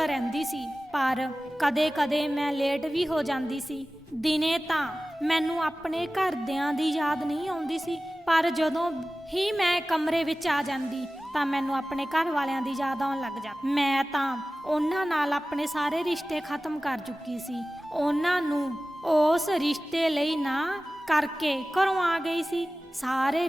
ਰਹਿੰਦੀ ਸੀ, ਪਰ ਕਦੇ-ਕਦੇ ਮੈਂ ਲੇਟ ਵੀ ਹੋ ਜਾਂਦੀ ਸੀ। ਦਿਨੇ ਤਾਂ ਮੈਨੂੰ ਆਪਣੇ ਘਰਦਿਆਂ ਦੀ ਯਾਦ ਨਹੀਂ ਆਉਂਦੀ ਸੀ, ਪਰ ਜਦੋਂ ਹੀ ਮੈਂ ਕਮਰੇ ਵਿੱਚ ਆ ਜਾਂਦੀ ਤਾਂ ਮੈਨੂੰ ਆਪਣੇ ਘਰ ਵਾਲਿਆਂ ਦੀ ਯਾਦ ਆਉਣ ਲੱਗ ਜਾ ਮੈਂ ਤਾਂ ਉਹਨਾਂ ਨਾਲ ਆਪਣੇ ਸਾਰੇ ਰਿਸ਼ਤੇ ਖਤਮ ਕਰ ਚੁੱਕੀ ਸੀ। ਉਹਨਾਂ ਨੂੰ ਉਸ ਰਿਸ਼ਤੇ ਲਈ ਨਾ ਕਰਕੇ ਘਰੋਂ ਆ ਗਈ ਸੀ। ਸਾਰੇ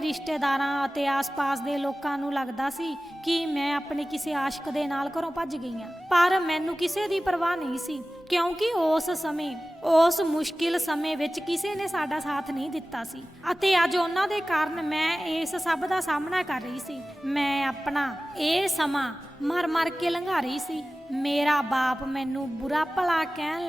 ਰਿਸ਼ਤੇਦਾਰਾਂ ਅਤੇ ਆਸ-ਪਾਸ ਦੇ ਲੋਕਾਂ ਨੂੰ ਲੱਗਦਾ ਸੀ ਕਿ ਮੈਂ ਆਪਣੇ ਕਿਸੇ ਆਸ਼ਿਕ ਦੇ ਨਾਲ ਘਰੋਂ ਭੱਜ ਗਈ ਹਾਂ। ਪਰ ਮੈਨੂੰ ਕਿਸੇ ਦੀ ਪਰਵਾਹ ਨਹੀਂ ਸੀ, ਕਿਉਂਕਿ ਉਸ ਸਮੇਂ, ਉਸ ਮੁਸ਼ਕਿਲ ਸਮੇਂ ਵਿੱਚ ਕਿਸੇ ਨੇ ਸਾਡਾ ਸਾਥ ਨਹੀਂ ਦਿੱਤਾ ਸੀ। ਅਤੇ ਅੱਜ ਉਹਨਾਂ ਦੇ ਕਾਰਨ ਮੈਂ ਇਸ ਸਭ ਦਾ ਸਾਹਮਣਾ ਕਰ ਰਹੀ ਸੀ। ਮੈਂ ਆਪਣਾ ਇਹ ਸਮਾਂ ਮਰ-ਮਰ ਕੇ ਲੰਘਾ ਰਹੀ ਸੀ। ਮੇਰਾ ਬਾਪ ਮੈਨੂੰ ਬੁਰਾ ਭਲਾ ਕਹਿਣ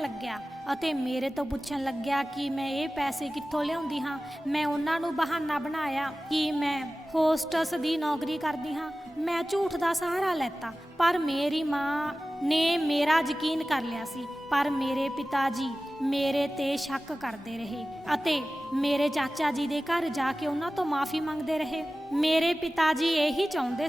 ਲੱਗਿਆ ਅਤੇ ਮੇਰੇ ਤੋਂ ਪੁੱਛਣ ਲੱਗਿਆ ਕਿ ਮੈਂ ਇਹ ਪੈਸੇ ਕਿੱਥੋਂ ਲਿਆਉਂਦੀ ਹਾਂ? ਮੈਂ ਉਹਨਾਂ ਨੂੰ ਬਹਾਨਾ ਬਣਾਇਆ ਕਿ ਮੈਂ ਹੋਸਟਸ ਦੀ ਨੌਕਰੀ ਕਰਦੀ ਹਾਂ। ਮੈਂ ਝੂਠ ਦਾ ਸਹਾਰਾ ਲੈਤਾ, ਪਰ ਮੇਰੀ ਮਾਂ ਨੇ ਮੇਰਾ ਯਕੀਨ ਕਰ ਲਿਆ ਸੀ। ਪਰ ਮੇਰੇ ਪਿਤਾ ਜੀ ਮੇਰੇ ਤੇ ਸ਼ੱਕ ਕਰਦੇ ਰਹੇ ਅਤੇ ਮੇਰੇ ਚਾਚਾ ਜੀ ਦੇ ਘਰ ਜਾ ਕੇ ਉਹਨਾਂ ਤੋਂ ਮਾਫੀ ਮੰਗਦੇ ਰਹੇ। ਮੇਰੇ ਪਿਤਾ ਜੀ ਇਹੀ ਚਾਹੁੰਦੇ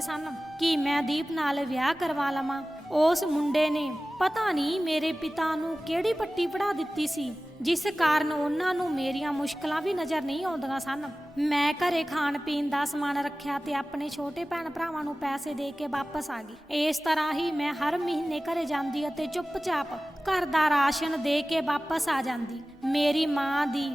ਸਨ ਕਿ ਮੈਂ ਦੀਪ ਨਾਲ ਵਿਆਹ ਕਰਵਾ ਲਵਾਂ। ਉਸ ਮੁੰਡੇ ਨੇ ਪਤਾ ਨਹੀਂ ਮੇਰੇ ਪਿਤਾ ਨੂੰ ਕਿਹੜੀ ਪੱਟੀ ਪੜਾ ਦਿੱਤੀ ਸੀ, ਜਿਸ ਕਾਰਨ ਉਹਨਾਂ ਨੂੰ ਮੇਰੀਆਂ ਮੁਸ਼ਕਲਾਂ ਵੀ ਨਜ਼ਰ ਨਹੀਂ ਆਉਂਦੀਆਂ ਸਨ। ਮੈਂ ਘਰੇ ਖਾਣ ਪੀਣ ਦਾ ਸਮਾਨ ਰੱਖਿਆ ਤੇ ਆਪਣੇ ਛੋਟੇ ਭੈਣ ਭਰਾਵਾਂ ਨੂੰ ਪੈਸੇ ਦੇ ਕੇ ਵਾਪਸ ਆ ਗਈ। ਇਸ ਤਰ੍ਹਾਂ ਹੀ ਮੈਂ ਹਰ ਮਹੀਨੇ ਘਰੇ ਜਾਂਦੀ ਅਤੇ ਚੁੱਪਚਾਪ ਘਰ ਦਾ ਰਾਸ਼ਨ ਦੇ ਕੇ ਵਾਪਸ ਆ ਜਾਂਦੀ। ਮੇਰੀ ਮਾਂ ਦੀ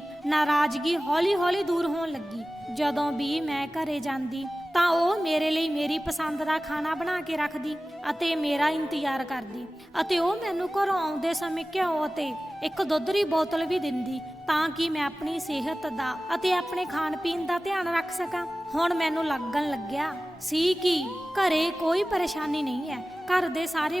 ਨਾਰਾਜ਼ਗੀ ਹੌਲੀ-ਹੌਲੀ ਦੂਰ ਹੋਣ ਲੱਗੀ। ਜਦੋਂ ਵੀ ਮੈਂ ਘਰੇ ਜਾਂਦੀ ਤਾਂ ਉਹ ਮੇਰੇ ਲਈ ਮੇਰੀ ਪਸੰਦ ਦਾ ਖਾਣਾ ਬਣਾ ਕੇ ਰੱਖਦੀ ਅਤੇ ਮੇਰਾ ਇੰਤਜ਼ਾਰ ਕਰਦੀ ਅਤੇ ਉਹ ਮੈਨੂੰ ਘਰੋਂ ਆਉਂਦੇ ਸਮੇਂ ਘਿਓ ਅਤੇ ਇੱਕ ਦੁੱਧ ਦੀ ਬੋਤਲ ਵੀ ਦਿੰਦੀ ਤਾਂ ਕਿ ਮੈਂ ਆਪਣੀ ਸਿਹਤ ਦਾ ਅਤੇ ਆਪਣੇ ਖਾਣ ਪੀਣ ਦਾ ਧਿਆਨ ਰੱਖ ਸਕਾਂ। ਹੁਣ ਮੈਨੂੰ ਲੱਗਣ ਲੱਗਿਆ ਸੀ ਕਿ ਘਰੇ ਕੋਈ ਪਰੇਸ਼ਾਨੀ ਨਹੀਂ ਹੈ। ਘਰ ਦੇ ਸਾਰੇ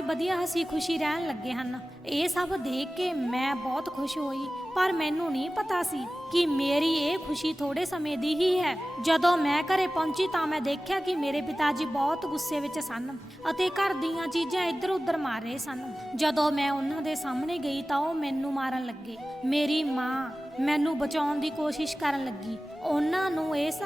ਵਧੀਆ ਹਸੀ ਖੁਸ਼ੀ ਰਹਿਣ ਲੱਗੇ ਹਨ। ਇਹ ਸਭ ਦੇਖ ਕੇ ਮੈਂ ਬਹੁਤ ਖੁਸ਼ ਹੋਈ, ਪਰ ਮੈਨੂੰ ਨਹੀਂ ਪਤਾ ਸੀ ਕਿ ਮੇਰੀ ਇਹ ਖੁਸ਼ੀ ਥੋੜੇ ਸਮੇਂ ਦੀ ਹੀ ਹੈ। ਜਦੋਂ ਮੈਂ ਘਰੇ ਪਹੁੰਚੀ ਤਾਂ ਮੈਂ ਦੇਖਿਆ ਕਿ ਮੇਰੇ ਪਿਤਾ ਜੀ ਬਹੁਤ ਗੁੱਸੇ ਵਿੱਚ ਸਨ ਅਤੇ ਘਰ ਦੀਆਂ ਚੀਜ਼ਾਂ ਇੱਧਰ ਉੱਧਰ ਮਾਰ ਰਹੇ ਸਨ। ਜਦੋਂ ਮੈਂ ਉਹਨਾਂ ਦੇ ਸਾਹਮਣੇ ਗਈ ਤਾਂ ਉਹ ਮੈਨੂੰ ਮਾਰਨ ਲੱਗੇ। ਮੇਰੀ ਮਾਂ ਮੈਨੂੰ ਬਚਾਉਣ ਦੀ ਕੋਸ਼ਿਸ਼ ਕਰਨ ਲੱਗੀ। ਉਹਨਾਂ ਨੂੰ ਇਸ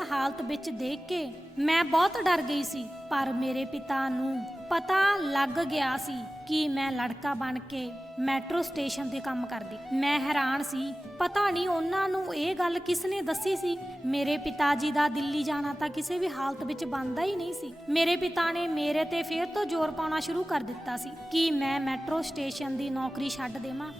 ਹਾਲਤ ਵਿੱਚ ਦੇਖ ਕੇ ਮੈਂ ਬਹੁਤ ਡਰ ਗਈ ਸੀ, ਪਰ ਮੇਰੇ ਪਿਤਾ ਨੂੰ ਪਤਾ ਲੱਗ ਗਿਆ ਸੀ। ਕਿ ਮੈਂ ਲੜਕਾ ਬਣ ਕੇ ਮੈਟਰੋ ਸਟੇਸ਼ਨ ਤੇ ਕੰਮ ਕਰਦੀ। ਮੈਂ ਹੈਰਾਨ ਸੀ। ਪਤਾ ਨਹੀਂ ਉਹਨਾਂ ਨੂੰ ਇਹ ਗੱਲ ਕਿਸ ਨੇ ਦੱਸੀ ਸੀ। ਮੇਰੇ ਪਿਤਾ ਜੀ ਦਾ ਦਿੱਲੀ ਜਾਣਾ ਤਾਂ ਕਿਸੇ ਵੀ ਹਾਲਤ ਵਿੱਚ ਬਣਦਾ ਹੀ ਨਹੀਂ ਸੀ। ਮੇਰੇ ਪਿਤਾ ਨੇ ਮੇਰੇ ਤੇ ਫੇਰ ਤੋਂ ਜ਼ੋਰ ਪਾਉਣਾ ਸ਼ੁਰੂ ਕਰ ਦਿੱਤਾ ਸੀ ਕਿ ਮੈਂ ਮੈਟਰੋ ਸਟੇਸ਼ਨ ਦੀ ਨੌਕਰੀ ਛੱਡ ਦੇਵਾਂ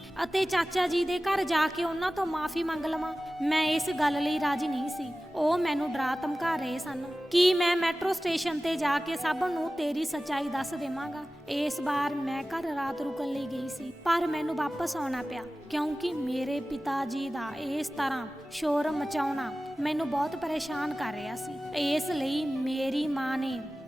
ਅਤੇ ਚਾਚਾ ਜੀ ਦੇ ਘਰ ਜਾ ਕੇ ਉਹਨਾਂ ਤੋਂ ਮਾਫੀ ਮੰਗ ਲਵਾਂ। ਮੈਂ ਇਸ ਗੱਲ ਲਈ ਰਾਜੀ ਨਹੀਂ ਸੀ। ਉਹ ਮੈਨੂੰ ਡਰਾ ਧਮਕਾ ਰਹੇ ਸਨ ਕਿ ਮੈਂ ਮੈਟਰੋ ਸਟੇਸ਼ਨ ਤੇ ਜਾ ਕੇ ਸਭ ਨੂੰ ਤੇਰੀ ਸੱਚਾਈ ਦੱਸ ਦੇਵਾਂਗਾ। ਇਸ ਵਾਰ ਮੈਂ ਘਰ ਰਾਤ ਰੁਕਣ ਲਈ ਗਈ ਸੀ, ਪਰ ਮੈਨੂੰ ਵਾਪਸ ਆਉਣਾ ਪਿਆ, ਕਿਉਂਕਿ ਮੇਰੇ ਪਿਤਾ ਜੀ ਦਾ ਇਸ ਤਰ੍ਹਾਂ ਸ਼ੋਰ ਮਚਾਉਣਾ ਮੈਨੂੰ ਬਹੁਤ ਪਰੇਸ਼ਾਨ ਕਰ ਰਿਹਾ ਸੀ। ਇਸ ਲਈ ਮੇਰੀ ਮਾਂ ਨੇ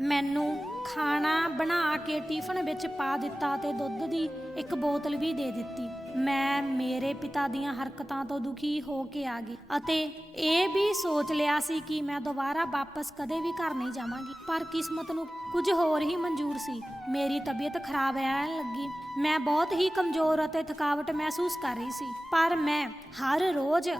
ਮੈਨੂੰ ਖਾਣਾ ਬਣਾ ਕੇ ਟਿਫਨ ਵਿੱਚ ਪਾ ਦਿੱਤਾ ਤੇ ਦੁੱਧ ਦੀ ਇੱਕ ਬੋਤਲ ਵੀ ਦੇ ਦਿੱਤੀ। ਮੈਂ ਮੇਰੇ ਪਿਤਾ ਦੀਆਂ ਹਰਕਤਾਂ ਤੋਂ ਦੁਖੀ ਹੋ ਕੇ ਆ ਗਈ ਅਤੇ ਇਹ ਵੀ ਸੋਚ ਲਿਆ ਸੀ ਕਿ ਮੈਂ ਦੁਬਾਰਾ ਵਾਪਸ ਕਦੇ ਵੀ ਘਰ ਨਹੀਂ ਜਾਵਾਂਗੀ। ਪਰ ਕਿਸਮਤ ਨੂੰ ਕੁਝ ਹੋਰ ਹੀ ਮਨਜ਼ੂਰ ਸੀ। ਮੇਰੀ ਤਬੀਅਤ ਖਰਾਬ ਰਹਿਣ ਲੱਗੀ। ਮੈਂ ਬਹੁਤ ਹੀ ਕਮਜ਼ੋਰ ਅਤੇ ਥਕਾਵਟ ਮਹਿਸੂਸ ਕਰ ਰਹੀ ਸੀ। ਪਰ ਮੈਂ ਹਰ ਰੋਜ਼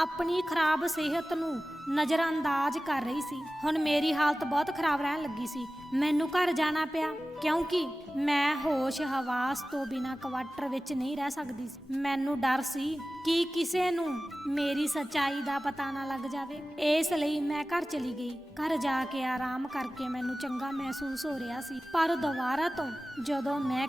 ਆਪਣੀ ਖਰਾਬ ਸਿਹਤ ਨੂੰ ਨਜ਼ਰਅੰਦਾਜ਼ ਕਰ ਰਹੀ ਸੀ। ਹੁਣ ਮੇਰੀ ਹਾਲਤ ਬਹੁਤ ਖਰਾਬ ਰਹਿਣ ਲੱਗੀ ਸੀ। ਮੈਨੂੰ ਘਰ ਜਾਣਾ ਪਿਆ, ਕਿਉਂਕਿ ਮੈਂ ਹੋਸ਼ ਹਵਾਸ ਤੋਂ ਬਿਨਾਂ ਕੁਆਟਰ ਵਿੱਚ ਨਹੀਂ ਰਹਿ ਸਕਦੀ ਸੀ। ਮੈਨੂੰ ਡਰ ਸੀ ਕਿ ਕਿਸੇ ਨੂੰ ਮੇਰੀ ਸਚਾਈ ਦਾ ਪਤਾ ਨਾ ਲੱਗ ਜਾਵੇ। ਇਸ ਲਈ ਮੈਂ ਘਰ ਚਲੀ ਗਈ। ਘਰ ਜਾ ਕੇ ਆਰਾਮ ਕਰਕੇ ਮੈਨੂੰ ਚੰਗਾ ਮਹਿਸੂਸ ਹੋ ਰਿਹਾ ਸੀ। ਪਰ ਦੁਬਾਰਾ ਤੋਂ ਜਦੋਂ ਮੈਂ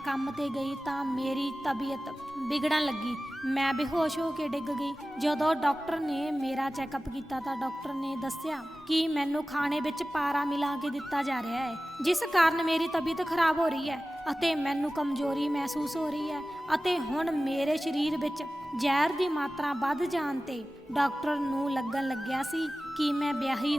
ਕੰਮ ਤੇ ਗਈ ਤਾਂ ਮੇਰੀ ਤਬੀਅਤ ਵਿਗੜਨ ਲੱਗੀ। ਮੈਂ ਬੇਹੋਸ਼ ਹੋ ਕੇ ਡਿੱਗ ਗਈ। ਜਦੋਂ ਡਾਕਟਰ ਨੇ ਮੇਰਾ ਚੈੱਕਅਪ ਕੀਤਾ ਤਾਂ ਡਾਕਟਰ ਨੇ ਦੱਸਿਆ ਕਿ ਮੈਨੂੰ ਖਾਣੇ ਵਿੱਚ ਪਾਰਾ ਮਿਲਾ ਕੇ ਦਿੱਤਾ ਜਾ ਰਿਹਾ ਹੈ। ਜਿਸ ਕਾਰਨ ਮੇਰੀ ਤਬੀਅਤ ਖਰਾਬ ਹੋ ਰਹੀ ਹੈ ਅਤੇ ਮੈਨੂੰ ਕਮਜ਼ੋਰੀ ਮਹਿਸੂਸ ਹੋ ਰਹੀ ਹੈ ਅਤੇ ਹੁਣ ਮੇਰੇ ਸਰੀਰ ਵਿੱਚ ਜ਼ਹਿਰ ਦੀ ਮਾਤਰਾ ਵੱਧ ਜਾਣ ਤੇ ਡਾਕਟਰ ਨੂੰ ਲੱਗਣ ਲੱਗਿਆ ਸੀ ਕਿ ਮੈਂ ਵਿਆਹੀ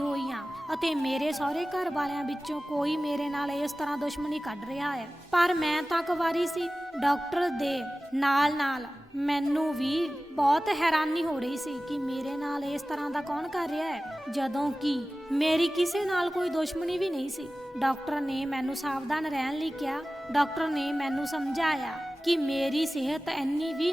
ਹੋਈ ਹਾਂ ਅਤੇ ਮੇਰੇ ਸਹੁਰੇ ਘਰ ਵਾਲਿਆਂ ਵਿੱਚੋਂ ਕੋਈ ਮੇਰੇ ਨਾਲ ਇਸ ਤਰ੍ਹਾਂ ਦੁਸ਼ਮਣੀ ਕੱਢ ਰਿਹਾ ਹੈ। ਪਰ ਮੈਂ ਤਾਂ ਕੁਵਾਰੀ ਸੀ। ਡਾਕਟਰ ਦੇ ਨਾਲ-ਨਾਲ ਮੈਨੂੰ ਵੀ ਬਹੁਤ ਹੈਰਾਨੀ ਹੋ ਰਹੀ ਸੀ ਕਿ ਮੇਰੇ ਨਾਲ ਇਸ ਤਰ੍ਹਾਂ ਦਾ ਕੌਣ ਕਰ ਰਿਹਾ ਹੈ, ਜਦੋਂ ਕਿ ਮੇਰੀ ਕਿਸੇ ਨਾਲ ਕੋਈ ਦੁਸ਼ਮਣੀ ਵੀ ਨਹੀਂ ਸੀ। ਡਾਕਟਰ ਨੇ ਮੈਨੂੰ ਸਾਵਧਾਨ ਰਹਿਣ ਲਈ ਕਿਹਾ। ਡਾਕਟਰ ਨੇ ਮੈਨੂੰ ਸਮਝਾਇਆ ਕਿ ਮੇਰੀ ਸਿਹਤ ਇੰਨੀ ਵੀ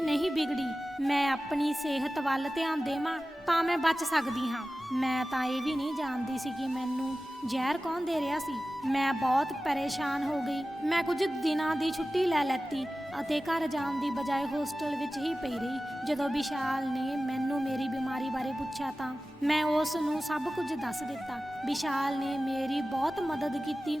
ਨਹੀਂ ਵਿਗੜੀ, ਮੈਂ ਆਪਣੀ ਸਿਹਤ ਵੱਲ ਧਿਆਨ ਦੇਵਾਂ, ਤਾਂ ਮੈਂ ਬਚ ਸਕਦੀ ਹਾਂ। ਮੈਂ ਤਾਂ ਇਹ ਵੀ ਨਹੀਂ ਜਾਣਦੀ ਸੀ ਕਿ ਮੈਨੂੰ ਜ਼ਹਿਰ ਕੌਣ ਦੇ ਰਿਹਾ ਸੀ। ਮੈਂ ਬਹੁਤ ਪਰੇਸ਼ਾਨ ਹੋ ਗਈ। ਮੈਂ ਕੁਝ ਦਿਨਾਂ ਦੀ ਛੁੱਟੀ ਲੈ ਲੈਤੀ ਅਤੇ ਘਰ ਜਾਣ ਦੀ ਬਜਾਏ ਹੋਸਟਲ ਵਿੱਚ ਹੀ ਪਈ ਰਹੀ। ਜਦੋਂ ਵਿਸ਼ਾਲ ਨੇ ਮੈਨੂੰ ਮੇਰੀ ਬਿਮਾਰੀ ਬਾਰੇ ਪੁੱਛਿਆ ਤਾਂ ਮੈਂ ਉਸ ਨੂੰ ਸਭ ਕੁਝ ਦੱਸ ਦਿੱਤਾ। ਵਿਸ਼ਾਲ ਨੇ ਮੇਰੀ ਬਹੁਤ ਮਦਦ ਕੀਤੀ।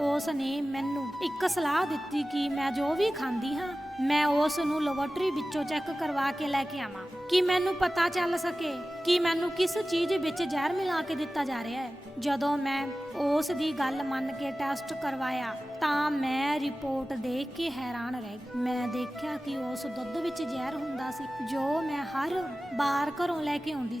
ਉਸ ਨੇ ਮੈਨੂੰ ਇੱਕ ਸਲਾਹ ਦਿੱਤੀ ਕਿ ਮੈਂ ਜੋ ਵੀ ਖਾਂਦੀ ਹਾਂ ਮੈਂ ਉਸ ਨੂੰ ਲੈਬੋਰਟਰੀ ਵਿੱਚੋਂ ਚੈੱਕ ਕਰਵਾ ਕੇ ਲੈ ਕੇ ਆਵਾਂ। ਕਿ ਮੈਨੂੰ ਪਤਾ ਚੱਲ ਸਕੇ? ਕਿ ਮੈਨੂੰ ਕਿਸ ਚੀਜ਼ ਵਿੱਚ ਜ਼ਹਿਰ ਮਿਲਾ ਕੇ ਦਿੱਤਾ ਜਾ ਰਿਹਾ ਹੈ। ਜਦੋਂ ਮੈਂ ਉਸ ਦੀ ਗੱਲ ਮੰਨ ਕੇ ਟੈਸਟ ਕਰਵਾਇਆ, ਤਾਂ ਮੈਂ ਰਿਪੋਰਟ ਦੇਖ ਕੇ ਹੈਰਾਨ ਰਹਿ ਗਈ। ਮੈਂ ਦੇਖਿਆ ਕਿ ਉਸ ਦੁੱਧ ਵਿੱਚ ਜ਼ਹਿਰ ਹੁੰਦਾ ਸੀ, ਜੋ ਮੈਂ ਹਰ ਬਾਰ ਘਰੋਂ ਲੈ ਕੇ ਆਉਂਦੀ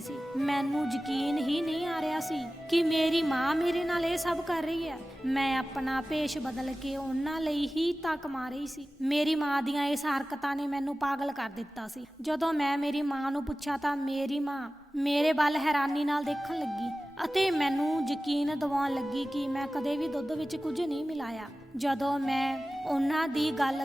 ਸੀ। ਮੈਨੂੰ ਯਕੀਨ ਹੀ ਨਹੀਂ ਆ ਰਿਹਾ ਸੀ ਕਿ ਮੇਰੀ ਮਾਂ ਮੇਰੇ ਨਾਲ ਇਹ ਸਭ ਕਰ ਰਹੀ ਹੈ। ਮੈਂ ਆਪਣਾ ਭੇਸ਼ ਬਦਲ ਕੇ ਉਹਨਾਂ ਲਈ ਹੀ ਤੱਕ ਮਾਰ ਰਹੀ ਸੀ। ਮੇਰੀ ਮਾਂ ਦੀਆਂ ਇਸ ਹਰਕਤਾਂ ਨੇ ਮੈਨੂੰ ਪਾਗਲ ਕਰ ਦਿੱਤਾ ਸੀ। ਜਦੋਂ ਮੈਂ ਮੇਰੀ ਮਾਂ ਨੂੰ ਪੁੱਛਿਆ, ਤਾਂ ਮੇਰੀ ਮਾਂ ਮੇਰੇ ਵੱਲ ਹੈਰਾਨੀ ਨਾਲ ਦੇਖਣ ਲੱਗੀ ਅਤੇ ਮੈਨੂੰ ਯਕੀਨ ਦਿਵਾਉਣ ਲੱਗੀ ਕਿ ਮੈਂ ਕਦੇ ਵੀ ਦੁੱਧ ਵਿੱਚ ਕੁਝ ਨਹੀਂ ਮਿਲਾਇਆ। ਜਦੋਂ ਮੈਂ ਉਹਨਾਂ ਦੀ ਗੱਲ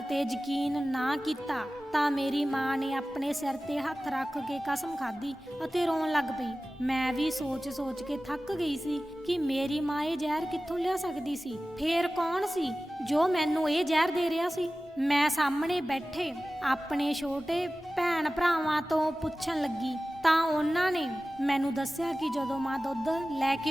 ਤੇ ਯਕੀਨ ਨਾ ਕੀਤਾ ਤਾਂ ਮੇਰੀ ਮਾਂ ਨੇ ਆਪਣੇ ਸਿਰ ਤੇ ਹੱਥ ਰੱਖ ਕੇ ਕਸਮ ਖਾਧੀ ਅਤੇ ਰੋਣ ਲੱਗ ਪਈ। ਮੈਂ ਵੀ ਸੋਚ-ਸੋਚ ਕੇ ਥੱਕ ਗਈ ਸੀ ਕਿ ਮੇਰੀ ਮਾਂ ਇਹ ਜ਼ਹਿਰ ਕਿੱਥੋਂ ਲਿਆ ਸਕਦੀ ਸੀ? ਫੇਰ ਕੌਣ ਸੀ? ਜੋ ਮੈਨੂੰ ਇਹ ਜ਼ਹਿਰ ਦੇ ਰਿਹਾ ਸੀ, ਮੈਂ ਸਾਹਮਣੇ ਬੈਠੇ ਆਪਣੇ ਛੋਟੇ ਭੈਣ ਭਰਾਵਾਂ ਤੋਂ ਪੁੱਛਣ ਲੱਗੀ। ਤਾਂ ਉਹਨਾਂ ਨੇ ਮੈਨੂੰ ਦੱਸਿਆ ਕਿ ਜਦੋਂ ਮਾਂ ਦੁੱਧ ਲੈ ਕੇ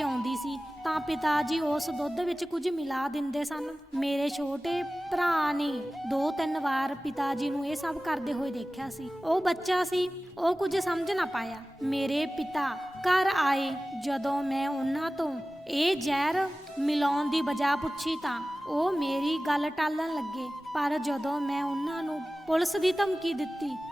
ਆਉਂਦੀ ਸੀ, ਤਾਂ ਪਿਤਾ ਜੀ ਉਸ ਦੁੱਧ ਵਿੱਚ ਕੁਝ ਮਿਲਾ ਦਿੰਦੇ ਸਨ। ਮੇਰੇ ਛੋਟੇ ਭਰਾ ਨੇ ਦੋ ਤਿੰਨ ਵਾਰ ਪਿਤਾ ਜੀ ਨੂੰ ਇਹ ਸਭ ਕਰਦੇ ਹੋਏ ਦੇਖਿਆ ਸੀ। ਉਹ ਬੱਚਾ ਸੀ, ਉਹ ਕੁਝ ਸਮਝ ਨਾ ਪਾਇਆ। ਮੇਰੇ ਪਿਤਾ ਘਰ ਆਏ, ਜਦੋਂ ਮੈਂ ਉਹਨਾਂ ਤੋਂ ਇਹ ਜ਼ਹਿਰ ਮਿਲਾਉਣ ਦੀ ਵਜ੍ਹਾ ਪੁੱਛੀ ਤਾਂ ਉਹ ਮੇਰੀ ਗੱਲ ਟਾਲਣ ਲੱਗੇ। ਪਰ ਜਦੋਂ ਮੈਂ ਉਹਨਾਂ ਨੂੰ ਪੁਲਿਸ ਦੀ ਧਮਕੀ ਦਿੱਤੀ,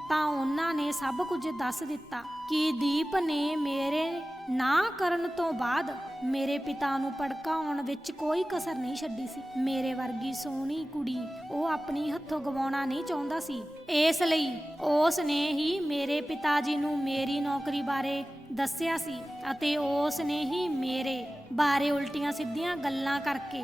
ਤਾਂ ਉਹਨਾਂ ਨੇ ਸਭ ਕੁਝ ਦੱਸ ਦਿੱਤਾ ਕਿ ਦੀਪ ਨੇ ਮੇਰੇ ਨਾ ਕਰਨ ਤੋਂ ਬਾਅਦ ਮੇਰੇ ਪਿਤਾ ਨੂੰ ਭੜਕਾਉਣ ਵਿੱਚ ਕੋਈ ਕਸਰ ਨਹੀਂ ਛੱਡੀ ਸੀ। ਮੇਰੇ ਵਰਗੀ ਸੋਹਣੀ ਕੁੜੀ ਉਹ ਆਪਣੀ ਹੱਥੋਂ ਗਵਾਉਣਾ ਨਹੀਂ ਚਾਹੁੰਦਾ ਸੀ। ਇਸ ਲਈ ਉਸ ਨੇ ਹੀ ਮੇਰੇ ਪਿਤਾ ਜੀ ਨੂੰ ਮੇਰੀ ਨੌਕਰੀ ਬਾਰੇ ਦੱਸਿਆ ਸੀ ਅਤੇ ਉਸ ਨੇ ਹੀ ਮੇਰੇ ਬਾਰੇ ਉਲਟੀਆਂ ਸਿੱਧੀਆਂ ਗੱਲਾਂ ਕਰਕੇ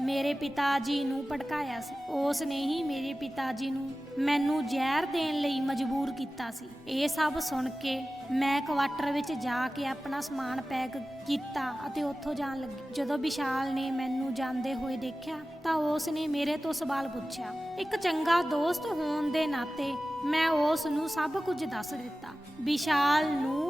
ਮੇਰੇ ਪਿਤਾ ਜੀ ਨੂੰ ਭੜਕਾਇਆ ਸੀ। ਉਸ ਨੇ ਹੀ ਮੇਰੇ ਪਿਤਾ ਜੀ ਨੂੰ ਮੈਨੂੰ ਜ਼ਹਿਰ ਦੇਣ ਲਈ ਮਜਬੂਰ ਕੀਤਾ ਸੀ। ਇਹ ਸਭ ਸੁਣ ਕੇ ਮੈਂ ਕੁਆਟਰ ਵਿੱਚ ਜਾ ਕੇ ਆਪਣਾ ਸਮਾਨ ਪੈਕ ਕੀਤਾ ਅਤੇ ਉੱਥੋਂ ਜਾਣ ਲੱਗੀ। ਜਦੋਂ ਵਿਸ਼ਾਲ ਨੇ ਮੈਨੂੰ ਜਾਂਦੇ ਹੋਏ ਦੇਖਿਆ ਤਾਂ ਉਸ ਨੇ ਮੇਰੇ ਤੋਂ ਸਵਾਲ ਪੁੱਛਿਆ, ਇੱਕ ਚੰਗਾ ਦੋਸਤ ਹੋਣ ਦੇ ਨਾਤੇ ਮੈਂ ਉਸ ਨੂੰ ਸਭ ਕੁਝ ਦੱਸ ਦਿੱਤਾ? ਵਿਸ਼ਾਲ ਨੂੰ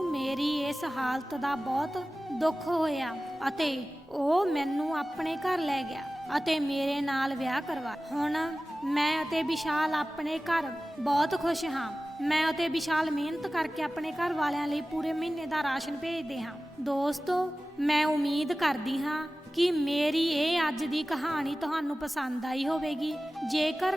ਮੇਰੀ ਇਸ ਹਾਲਤ ਦਾ ਬਹੁਤ ਦੁੱਖ ਹੋਇਆ ਅਤੇ ਉਹ ਮੈਨੂੰ ਆਪਣੇ ਘਰ ਲੈ ਗਿਆ ਅਤੇ ਮੇਰੇ ਨਾਲ ਵਿਆਹ ਕਰਵਾ ਹੁਣ ਮੈਂ ਅਤੇ ਵਿਸ਼ਾਲ ਆਪਣੇ ਘਰ ਬਹੁਤ ਖੁਸ਼ ਹਾਂ। ਮੈਂ ਅਤੇ ਵਿਸ਼ਾਲ ਮਿਹਨਤ ਕਰਕੇ ਆਪਣੇ ਘਰ ਵਾਲਿਆਂ ਲਈ ਪੂਰੇ ਮਹੀਨੇ ਦਾ ਰਾਸ਼ਨ ਭੇਜਦੇ ਹਾਂ। ਦੋਸਤੋ, ਮੈਂ ਉਮੀਦ ਕਰਦੀ ਹਾਂ ਕਿ ਮੇਰੀ ਇਹ ਅੱਜ ਦੀ ਕਹਾਣੀ ਤੁਹਾਨੂੰ ਪਸੰਦ ਆਈ ਹੋਵੇਗੀ। ਜੇਕਰ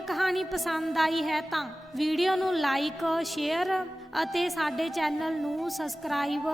ਕਹਾਣੀ ਪਸੰਦ ਆਈ ਹੈ ਤਾਂ ਵੀਡੀਓ ਨੂੰ ਲਾਈਕ ਸ਼ੇਅਰ ਅਤੇ ਸਾਡੇ ਚੈਨਲ ਨੂੰ ਸਬਸਕ੍ਰਾਈਬ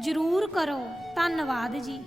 ਜ਼ਰੂਰ ਕਰੋ। ਧੰਨਵਾਦ ਜੀ।